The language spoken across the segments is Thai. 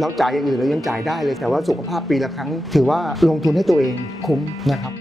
เราจ่ายอย่างอื่นเรายังจ่ายได้เลย แต่ว่าสุขภาพปีละครั้ง ถือว่าลงทุนให้ตัวเองคุ้มนะครับ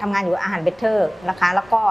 ทำงานอยู่อาหารเบเทอร์นะคะ แล้วก็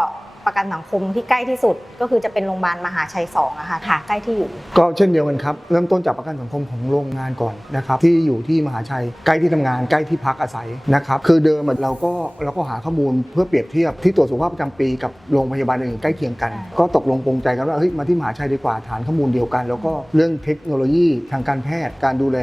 ประกันสังคมที่ใกล้ที่สุดก็คือจะเป็นโรงพยาบาลมหาชัย2อะค่ะค่ะใกล้ที่อยู่ ก็เช่นเดียวกันครับ เริ่มต้นจากประกันสังคมของโรงงานก่อนนะครับที่อยู่ที่มหาชัยใกล้ที่ทำงานใกล้ที่พักอาศัยนะครับคือเดิมอะเราก็เราก็หาข้อมูลเพื่อเปรียบเทียบที่ตรวจสุขภาพประจำปีกับโรงพยาบาลอื่นใกล้เคียงกันใช่ก็ตกลงปรงใจกันว่าเฮ้ยมาที่มหาชัยดีกว่าฐานข้อมูลเดียวกัน แล้วก็เรื่องเทคโนโลยีทางการแพทย์การดูแล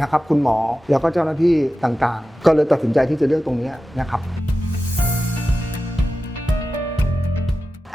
นะครับคุณหมอแล้วก็เจ้าหน้าที่ต่างๆ ก็เลยตัดสินใจที่จะเลือกตรงเนี้ยนะครับ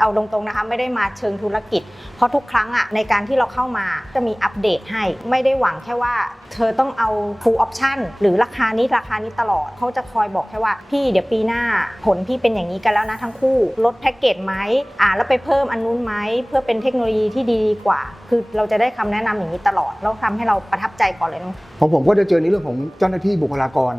เอาตรงๆนะคะไม่ได้มาเชิงธุรกิจ เพราะทุกครั้งอะในการที่เราเข้ามาจะมีอัปเดตให้ ไม่ได้หวังแค่ว่า เธอต้องเอา full option หรือราคานี้ราคานี้ตลอดเขาจะคอยบอกแค่ว่าพี่เดี๋ยวปีหน้าผลพี่เป็นอย่างนี้กันแล้วนะทั้งคู่ลดแพ็กเกจไหมอ่าแล้วไปเพิ่มอันนู้นไหมเพื่อเป็นเทคโนโลยีที่ดีกว่า คือเราจะได้คำแนะนำอย่างนี้ตลอดแล้วทำให้เราประทับใจก่อนเลยเนอะของผมก็จะเจอในเรื่องของเจ้าหน้าที่บุคลากร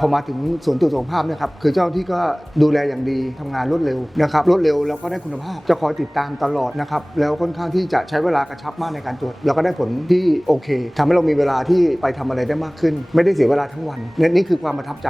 พอมาถึงสวนตรวจสุขภาพเนี่ยครับคือเจ้าหน้าที่ก็ดูแลอย่างดีทำงานรวดเร็วนะครับรวดเร็วแล้วก็ได้คุณภาพจะคอยติดตามตลอดนะครับแล้วค่อนข้างที่จะใช้เวลากระชับมากในการตรวจแล้วก็ได้ผลที่โอเคทำให้เรามีเวลาที่ไปทำอะไรได้มากขึ้น ไม่ได้เสียเวลาทั้งวันนี่นี่คือความประทับใจ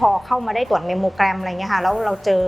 พอเข้ามาได้ตรวจเมมโมแกรมอะไรเงี้ยค่ะแล้วเราเจอ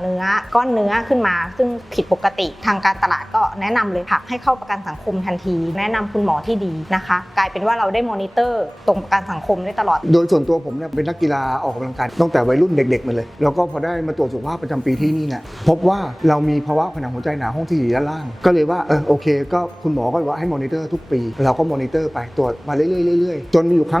เนื้อก้อนเนื้อขึ้นมา ซึ่งผิดปกติทางการตลาดก็แนะนำเลยค่ะให้เข้าประกันสังคมทันที แนะนำคุณหมอที่ดีนะคะ กลายเป็นว่าเราได้มอนิเตอร์ตรงประกันสังคมได้ตลอด โดยส่วนตัวผมเนี่ยเป็นนักกีฬาออกกำลังกายตั้งแต่วัยรุ่นเด็กๆมาเลย แล้วก็พอได้มาตรวจสุขภาพประจำปีที่นี่เนี่ยพบว่าเรามีภาวะผนังหัวใจหนาห้องที่หีด้านล่าง ก็เลยว่าเออโอเค ก็คุณหมอก็ว่าให้มอนิเตอร์ทุกปี เราก็มอนิเตอร์ไปตรวจมาเรื่อยๆเรื่อยๆจนมีอยู่ครั้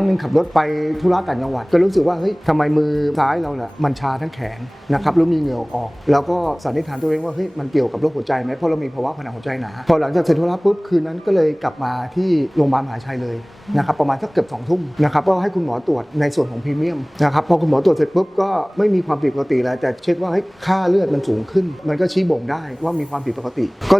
งหนึ่งขับรถไปธุระต่างจังหวัดก็รู้สึกว่าเฮ้ยทำไมมือซ้ายเราเนี่ยมันชาทั้งแขนนะครับแล้วมีเหงื่อออก แล้วก็สันนิษฐานตัวเองว่าเฮ้ยมันเกี่ยวกับโรคหัวใจไหมเพราะเรามีภาวะผนังหัวใจหนาพอหลังจากเสร็จธุระปุ๊บคืนนั้นก็เลยกลับมาที่โรงพยาบาลมหาชัยเลย นะครับประมาณสักเกือบสองทุ่มนะครับก็ให้คุณหมอตรวจในส่วนของพรีเมียมนะครับพอคุณหมอตรวจเสร็จปุ๊บก็ไม่มีความผิดปกติแล้วแต่เช็คว่าเฮ้ยค่าเลือดมันสูงขึ้น มันก็ชี้บ่งได้ว่ามีความผิดปกติ ก็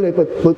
เลย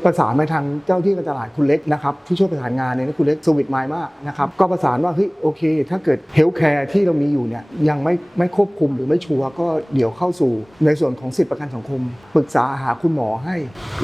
ประสานไปทางเจ้าที่การตลาดคุณเล็กนะครับที่ช่วยประสานงานเนี่ยคุณเล็กสวิตไมล์มากนะครับก็ประสานว่าเฮ้ยโอเค ถ้าเกิดเฮลท์แคร์ที่เรามีอยู่เนี่ยยังไม่ไม่ควบคุมหรือไม่ชัวร์ก็เดี๋ยวเข้าสู่ในส่วนของสิทธิประกันสังคม ปรึกษาหาคุณหมอให้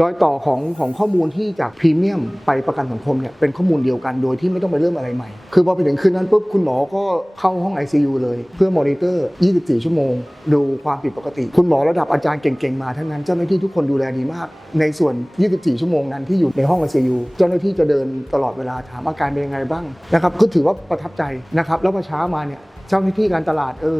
รอยต่อของของข้อมูลที่จากพรีเมียมไปประกันสังคมเนี่ยเป็นข้อมูลเดียวกันโดยที่ไม่ต้องไปเริ่มอะไรใหม่ คือพอไปถึงคืนนั้นปุ๊บคุณหมอก็เข้าห้อง ICU เลย เพื่อมอนิเตอร์ 24 ชั่วโมง ดูความผิดปกติ คุณหมอระดับอาจารย์เก่งๆมาทั้งนั้นเจ้าหน้าที่ทุกคนดูแลดีมาก ในส่วน 24 ชั่วโมงนั้นที่อยู่ในห้อง ICU เจ้าหน้าที่จะเดินตลอดเวลาถามอาการเป็นยังไงบ้างนะครับก็ถือว่าประทับใจนะครับแล้วพอเช้ามาเนี่ย เจ้าหน้าที่การตลาดเออ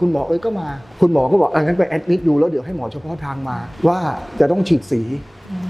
คุณหมอเอ้ยก็มา คุณหมอก็บอกเอองั้นไปแอดมิดดูแล้วเดี๋ยวให้หมอเฉพาะทางมา ว่าจะต้องฉีดสี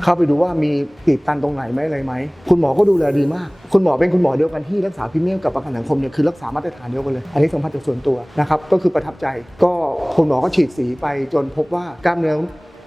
เข้าไปดูว่ามีตีบตันตรงไหนไหมอะไรไหม คุณหมอก็ดูแลดีมาก คุณหมอเป็นคุณหมอเดียวกันที่รักษาพรีเมียมกับประกันสังคมเนี่ยคือรักษามาตรฐานเดียวกันเลย อันนี้สัมผัสจากส่วนตัวนะครับก็คือประทับใจก็คุณหมอก็ฉีดสีไปจนพบว่ากล้ามเนื้อ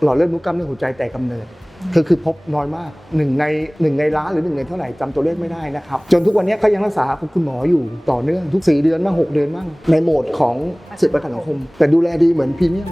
หลอดเลือดนุกกล้ามเนื้อหัวใจแตกกำเนิด คือคือพบน้อยมากหนึ่งในหนึ่งในล้านหรือหนึ่งในเท่าไหร่จำตัวเลขไม่ได้นะครับ จนทุกวันนี้ก็ยังรักษาคุณหมออยู่ต่อเนื่องทุก 4 เดือนบ้าง6เดือนบ้างในโหมดของสิทธิประกันสังคม แต่ดูแลดีเหมือนพรีเมียม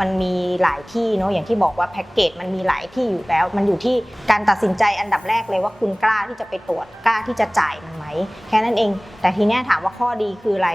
มันมีหลายที่เนาะอย่างที่บอกว่าแพ็กเกจมันมีหลายที่อยู่แล้ว มันอยู่ที่การตัดสินใจอันดับแรกเลยว่าคุณกล้าที่จะไปตรวจกล้าที่จะจ่ายมันไหมแค่นั้นเอง แต่ทีนี้ถามว่าข้อดีคืออะไร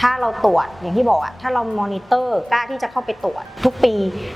ถ้าเราตรวจอย่างที่บอกอะถ้าเรามอนิเตอร์กล้าที่จะเข้าไปตรวจ ทุกปี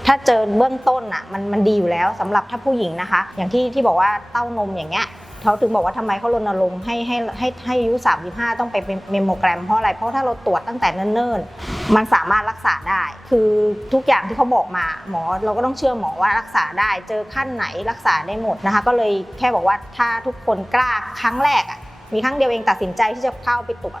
ถ้าเจอเบื้องต้นอะมันมันดีอยู่แล้วสำหรับถ้าผู้หญิงนะคะ อย่างที่ที่บอกว่าเต้านมอย่างเงี้ยเขาถึงบอกว่าทำไมเขารณรงค์ให้ให้ให้ให้อายุ 35 ต้องไปเป็นเมมโมแกรมเพราะอะไร เพราะถ้าเราตรวจตั้งแต่เนิ่นๆ มันสามารถรักษาได้ คือทุกอย่างที่เขาบอกมาหมอเราก็ต้องเชื่อหมอว่ารักษาได้ เจอขั้นไหนรักษาได้หมดนะคะ ก็เลยแค่บอกว่าถ้าทุกคนกล้าครั้งแรกอะ มีครั้งเดียวเองตัดสินใจที่จะเข้าไปตรวจ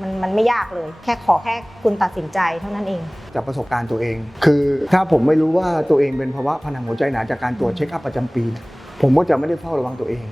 มันมันไม่ยากเลย แค่ขอแค่คุณตัดสินใจเท่านั้นเอง จากประสบการณ์ตัวเอง คือถ้าผมไม่รู้ว่าตัวเองเป็นภาวะผนังหัวใจหนาจากการตรวจเช็คอัพประจำปีเนี่ยผมก็จะไม่ได้เฝ้าระวังตัวเอง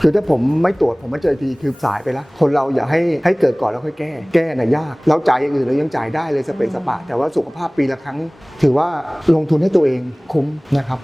คือถ้าผมไม่ตรวจผมมาเจออีทีคือสายไปแล้วคนเราอย่าให้ให้เกิดก่อนแล้วค่อยแก้ แก้น่ะยาก เราจ่ายอย่างอื่นเรายังจ่ายได้เลยสเปซสปะ แต่ว่าสุขภาพปีละครั้ง ถือว่าลงทุนให้ตัวเองคุ้มนะครับ